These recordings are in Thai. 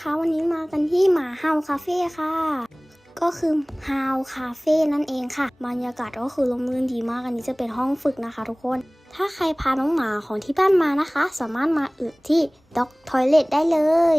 คะวันนี้มากันที่หมาเฮาคาเฟ่ค่ะ ก็คือเฮาคาเฟ่นั่นเองค่ะบรรยากาศก็คือลมรื่นดีมากอันนี้จะเป็นห้องฝึกนะคะทุกคน ถ้าใครพาน้องหมาของที่บ้านมานะคะ สามารถมาอึที่ด็อกทอยเลทได้เลย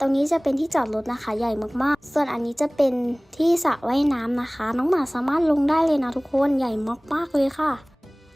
ตรงนี้จะเป็นที่จอดรถนะคะ ใหญ่มากๆ ส่วนอันนี้จะเป็นที่สระว่ายน้ำนะคะ น้องหมาสามารถลงได้เลยนะทุกคนใหญ่มากๆเลยค่ะ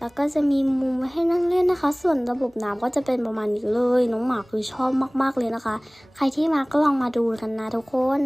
แล้วก็จะมีมุมไว้ให้นั่งเล่นนะคะ ส่วนระบบน้ำก็จะเป็นประมาณนี้เลย น้องหมาคือชอบมากๆเลยนะคะ ใครที่มาก็ลองมาดูกันนะทุกคน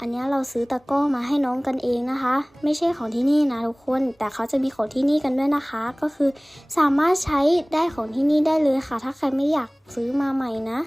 อันนี้เราซื้อตะก้อมาให้น้องกันเองนะคะ ไม่ใช่ของที่นี่นะทุกคน แต่เขาจะมีของที่นี่กันด้วยนะคะ ก็คือสามารถใช้ได้ของที่นี่ได้เลยค่ะ ถ้าใครไม่อยากซื้อมาใหม่นะ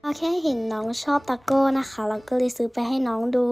เราแค่เห็นน้องชอบตะก้อนะคะ เราก็เลยซื้อไปให้น้องดู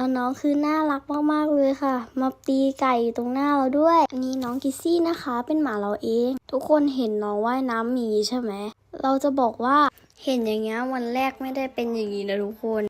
ตอนน้องคือน่ารักมากๆเลยค่ะ มาตีไก่อยู่ตรงหน้าเราด้วย อันนี้น้องกิซี่นะคะ เป็นหมาเราเอง ทุกคนเห็นน้องว่ายน้ำหมีใช่ไหม เราจะบอกว่าเห็นอย่างเงี้ยวันแรกไม่ได้เป็นอย่างนี้นะทุกคน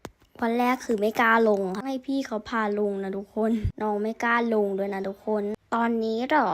วันแรกคือไม่กล้าลงให้พี่เขาพาลงนะทุกคน น้องไม่กล้าลงด้วยนะทุกคน ตอนนี้หรอ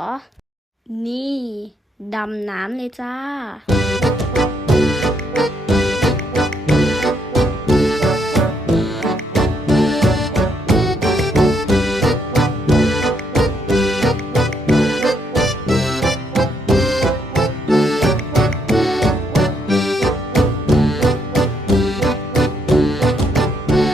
นี่ ดำน้ำเลยจ้า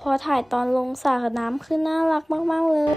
พอถ่ายตอนลงสระน้ำคือน่ารักมาก ๆ เลย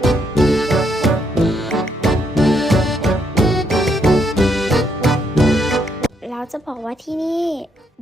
แล้วจะบอกว่าที่นี่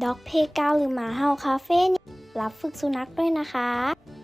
Dog p a y 9หรือหมาเฮาคาเฟ่รับฝึกสุนัขด้วยนะคะ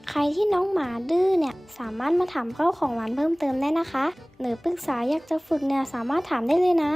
ใครที่น้องหมาดื้อเนี่ยสามารถมาถามเจ้าของร้านเพิ่มเติมได้นะคะ หรือปรึกษาอยากจะฝึกเนี่ยสามารถถามได้เลยนะ